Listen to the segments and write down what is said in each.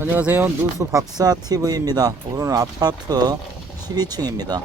안녕하세요. 누수 박사 TV입니다. 오늘은 아파트 12층입니다.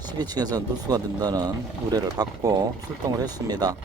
12층에서 누수가 된다는 의뢰를 받고 출동을 했습니다.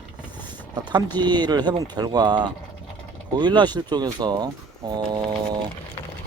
아, 탐지를 해본 결과 보일러실 쪽에서 어,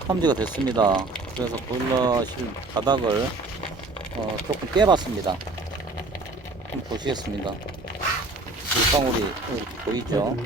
탐지가 됐습니다. 그래서 보일러실 바닥을 어, 조금 깨봤습니다. 한번 보시겠습니다. 물방울이 보이죠?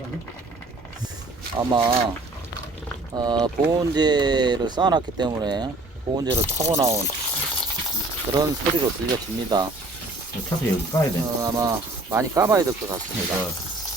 아마 어, 보온재를 쌓아놨기 때문에 보온재를 타고 나온 그런 소리로 들려집니다. 차도 여기 까야 돼. 어, 아마 많이 까봐야 될 것 같습니다.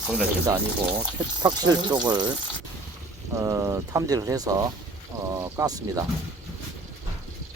거기다 여기도 아니고 세탁실 쪽을 어, 탐지를 해서 어, 깠습니다.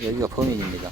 여기가 범인입니다.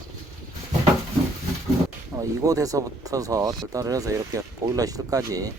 어, 이곳에서부터서 절단을 해서 이렇게 보일러실까지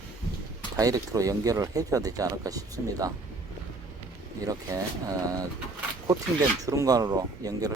다이렉트로 연결을 해줘야 되지 않을까 싶습니다. 이렇게 어, 코팅된 주름관으로 연결을